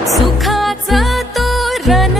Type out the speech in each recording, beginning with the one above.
सुखाचा तो रण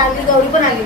आली गौरी पण आली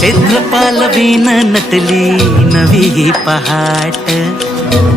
ചിത്രപാലവീന നട്ടിലീ. झाली पहाट.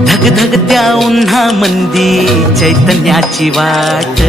धगधगत्या उन्हा मंदी चैतन्याची वाट.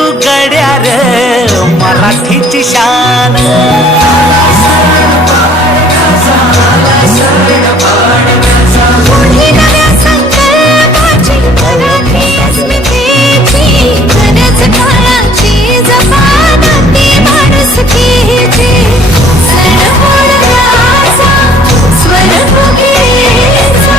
तू गड्या रे मराठीची शान.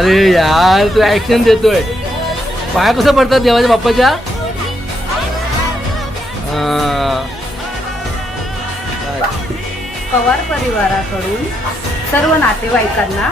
अरे यार तू ऍक्शन देतोय. पाया कसं पडतात देवाच्या बाप्पाच्या? हा. पवार परिवाराकडून सर्व नातेवाईकांना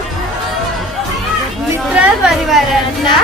मित्र परिवारांना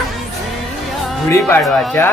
गुढीपाडवाच्या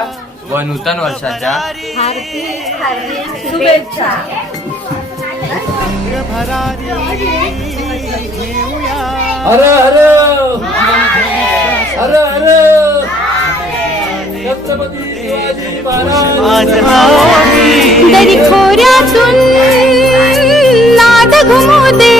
व नूतन वर्षाच्या हार्दिक हार्दिक शुभेच्छा. हर हर हर हर छत्रपती शिवाजी महाराज. खोऱ्यातून नाद घुमू दे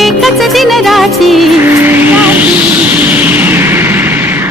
एकच दिन राती.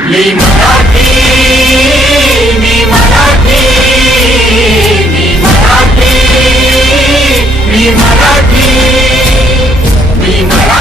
मी मराठी मी मराठी मी मराठी मी मराठी मी मराठी.